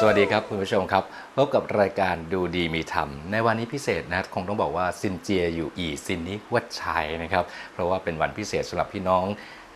สวัสดีครับคุณผู้ชมครับ พบกับรายการดูดีมีธรรม ในวันนี้พิเศษนะคงต้องบอกว่าซินเจียอยู่อีซินนี้วัดชัยนะครับ เพราะว่าเป็นวันพิเศษสำหรับพี่น้อง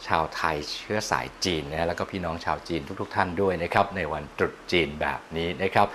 ชาวไทยเชื้อสายจีนนะแล้วก็พี่น้องชาวจีนทุกๆท่านด้วยนะครับ ในวันตรุษจีนแบบนี้นะครับ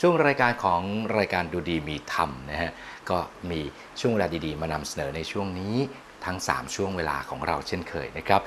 ช่วงรายการของรายการดูดีมีธรรมนะฮะก็มีช่วงเวลาดีๆ มานำเสนอในช่วงนี้ทั้ง 3 ช่วงเวลาของเราเช่นเคยนะครับ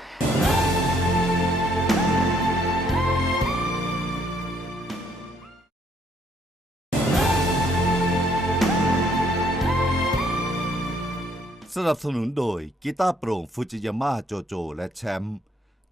สนับสนุนโดยกีตาร์โปร่งฟูจิยาม่าโจโจ และแชมป์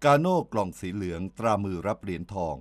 กาโน่กล่องสีเหลืองตรามือรับเหรียญทอง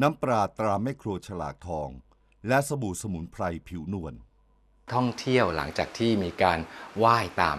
น้ำปลาตราแม่ครัวฉลากทอง และสบู่สมุนไพรผิวนวลท่องเที่ยวหลังจากที่มีการไหว้ตาม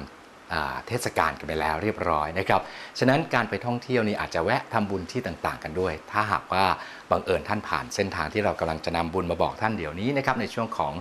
เทศกาลกันไปแล้วเรียบร้อยนะครับ ฉะนั้นการไปท่องเที่ยวนี่อาจจะแวะทำบุญที่ต่างๆ กันด้วย ถ้าหากว่าบังเอิญท่านผ่านเส้นทางที่เรากำลังจะนำบุญมาบอกท่านเดี๋ยวนี้นะครับในช่วงของ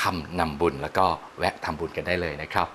ทำนำบุญแล้วก็แวะทำบุญกันได้เลยนะครับ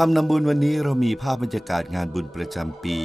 ทำนำบุญวันนี้เรามีภาพบรรยากาศงานบุญประจำปี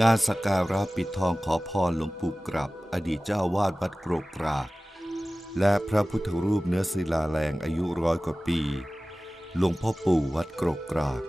งานสการะปิดทองขอพรหลวงปู่กลับ อดีตเจ้าวาดวัดโกรกกรากและพระพุทธรูปเนื้อศิลาแรงอายุร้อยกว่าปี หลวงพ่อปู่วัดโกรกกราก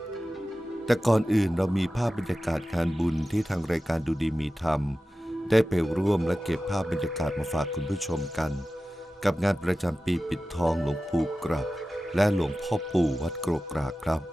แต่ก่อนอื่นเรามีภาพบรรยากาศงานบุญที่ทางรายการดูดีมีธรรม ได้ไปร่วมและเก็บภาพบรรยากาศมาฝากคุณผู้ชมกัน กับงานประจำปีปิดทองหลวงปู่กลับ และหลวงพ่อปู่วัดโกรกกรากครับ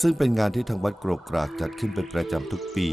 ซึ่งเป็นงานที่ทางวัดโกรกกรากจัดขึ้นเป็นประจำทุกปี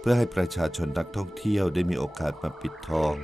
เพื่อให้ประชาชนนักท่องเที่ยวได้มีโอกาสมาปิดทอง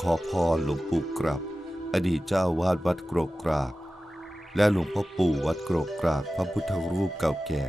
ขอพรหลวงปู่กลับ อดีตเจ้าอาวาดวัดโกรกกราก และหลวงพ่อปู่วัดโกรกกรากพระพุทธรูปเก่าแก่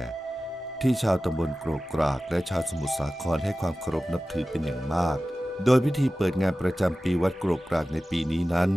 ที่ชาวตำบลโกรกกรากและชาวสมุทรสาครให้ความเคารพนับถือเป็นอย่างมาก โดยพิธีเปิดงานประจำปีวัดโกรกกรากในปีนี้นั้น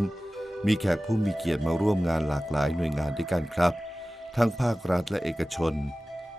มีแขกผู้มีเกียรติมาร่วมงานหลากหลายหน่วยงานด้วยกันครับ ทั้งภาครัฐและเอกชน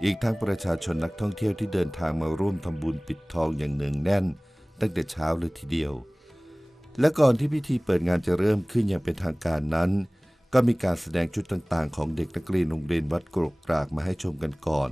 อีกทั้งประชาชนนักท่องเที่ยวที่เดินทางมาร่วมทำบุญปิดทองอย่างเนืองแน่น ตั้งแต่เช้าเลยทีเดียว และก่อนที่พิธีเปิดงานจะเริ่มขึ้นอย่างเป็นทางการนั้น ก็มีการแสดงชุดต่างๆ ของเด็กนักเรียนโรงเรียนวัดกรกกรากมาให้ชมกันก่อน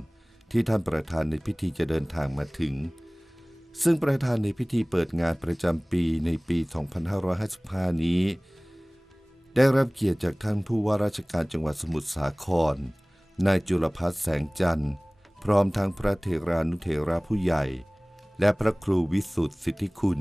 ที่ท่านประธานในพิธีจะเดินทางมาถึง ซึ่งประธานในพิธีเปิดงานประจำปีในปี 2555 นี้ ได้รับเกียรติจากท่านผู้ว่าราชการจังหวัดสมุทรสาคร นายจุลพัฒน์แสงจันทร์ พร้อมทั้งพระเทรานุเทระผู้ใหญ่ และพระครูวิสุทธิสิทธิคุณ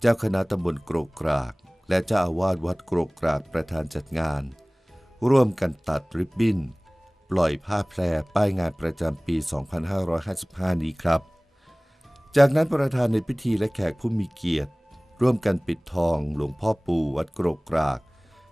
เจ้าคณะตำบลโกรกกราก และเจ้าอาวาสวัดโกรกกรากประธานจัดงาน ร่วมกันตัดริบบิ้น ปล่อยผ้าแพรป้ายงานประจำปี 2555 นี้ครับ จากนั้นประธานในพิธีและแขกผู้มีเกียรติ ร่วมกันปิดทองหลวงพ่อปู่วัดโกรกกราก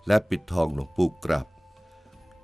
และปิดทองหลวงปู่กลับ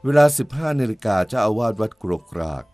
เวลา 15นาฬิกาเจ้าอาวาสวัดกรกกราก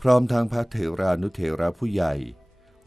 พร้อมทั้งพระเถรานุเถระผู้ใหญ่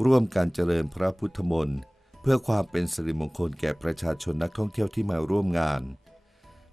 ร่วมกันเจริญพระพุทธมนต์เพื่อความเป็นสิริมงคลแก่ประชาชนนักท่องเที่ยวที่มาร่วมงาน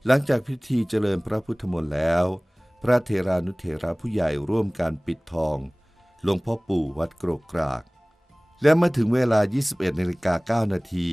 หลังจากพิธีเจริญพระพุทธมนต์แล้ว พระเถรานุเถระผู้ใหญ่ร่วมการปิดทองหลวงพ่อปู่วัดกรกกราก และเมื่อถึงเวลา 21นาฬิกา9นาที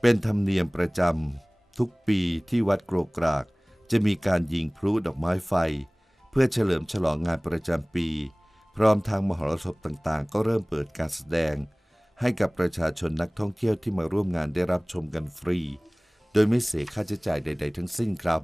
เป็นธรรมเนียมประจำ ทุกปีที่วัดโกรกกราก จะมีการยิงพลุดอกไม้ไฟ เพื่อเฉลิมฉลองงานประจำปี พร้อมทางมหรสพต่างๆ ก็เริ่มเปิดการแสดง ให้กับประชาชนนักท่องเที่ยวที่มาร่วมงานได้รับชมกันฟรี โดยไม่เสียค่าใช้จ่ายใด ๆ ทั้งสิ้นครับ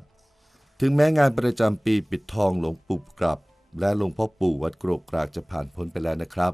ถึงแม้งานประจำปีปิดทองหลวงปู่กลับ และหลวงพ่อปู่วัดโกรกกรากจะผ่านพ้นไปแล้วนะครับ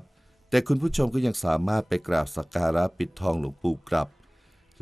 แต่คุณผู้ชมก็ยังสามารถไปกราบสักการะปิดทองหลวงปู่กลับ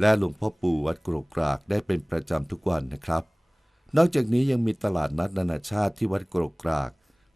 และหลวงพ่อปู่วัดกรกกรากได้เป็นประจำทุกวันนะครับ นอกจากนี้ยังมีตลาดนัดนานาชาติที่วัดกรกกราก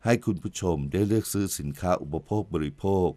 ให้คุณผู้ชมได้เลือกซื้อสินค้าอุปโภคบริโภค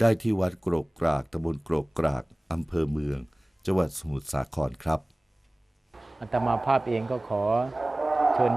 ได้ที่วัดกรกกรากตำบลกรกกรากอำเภอเมือง จังหวัดสมุทรสาครครับอาตมาภาพเองก็ขอเชิญ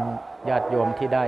ญาติโยมที่ได้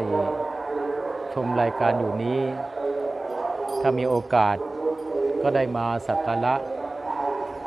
ชมรายการอยู่นี้ ถ้ามีโอกาสก็ได้มาสักการะ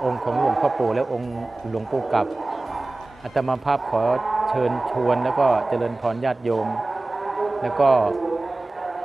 องค์ของหลวงพ่อปู่และองค์หลวงปู่กับอาตมาภาพขอเชิญชวนแล้วก็เจริญพรญาติโยม แล้วก็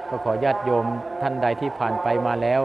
ก็ขอญาติโยมท่านใดที่ผ่านไปมาแล้ว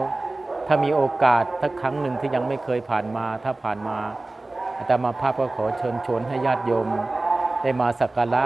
ถ้ามีโอกาสสักครั้งหนึ่งที่ยังไม่เคยผ่านมา ถ้าผ่านมาอาตมาภาพก็ขอเชิญชวนให้ญาติโยม ได้มาสักการะ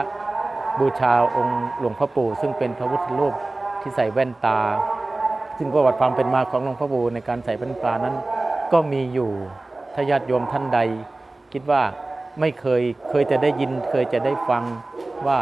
บูชาองค์หลวงพ่อปู่ ซึ่งเป็นพระพุทธรูปที่ใส่แว่นตา ซึ่งประวัติความเป็นมาของหลวงพ่อปู่ในการใส่แว่นตานั้นก็มีอยู่ ถ้าญาติโยมท่านใด คิดว่าไม่เคยเคยจะได้ยินเคยจะได้ฟังว่า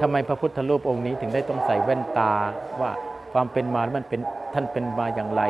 ทำไมพระพุทธรูปองค์นี้ถึงได้ต้องใส่แว่นตาว่าความเป็นมามันเป็นท่านเป็นมาอย่างไร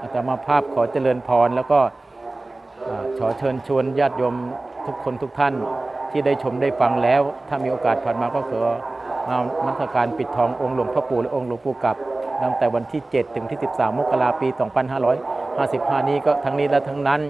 อาตมาภาพขอเจริญพร แล้วก็ขอเชิญชวนญาติโยมทุกคนทุกท่านที่ได้ชมได้ฟังแล้ว ถ้ามีโอกาสผ่านมาก็ขอมามัสการปิดทององค์หลวงพ่อปู่และองค์หลวงปู่กับตั้งแต่วันที่ 7 ถึงที่ 13 มกราปี 2555 นี้ก็ทั้งนี้และทั้งนั้น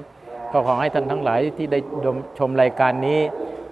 ก็ขอให้ท่านทั้งหลายที่ได้ชมรายการนี้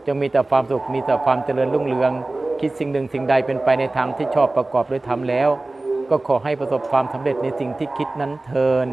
จงมีแต่ความสุขมีแต่ความเจริญรุ่งเรือง คิดสิ่งหนึ่งสิ่งใดเป็นไปในทางที่ชอบประกอบด้วยธรรมแล้ว ก็ขอให้ประสบความสำเร็จในสิ่งที่คิดนั้นเทิน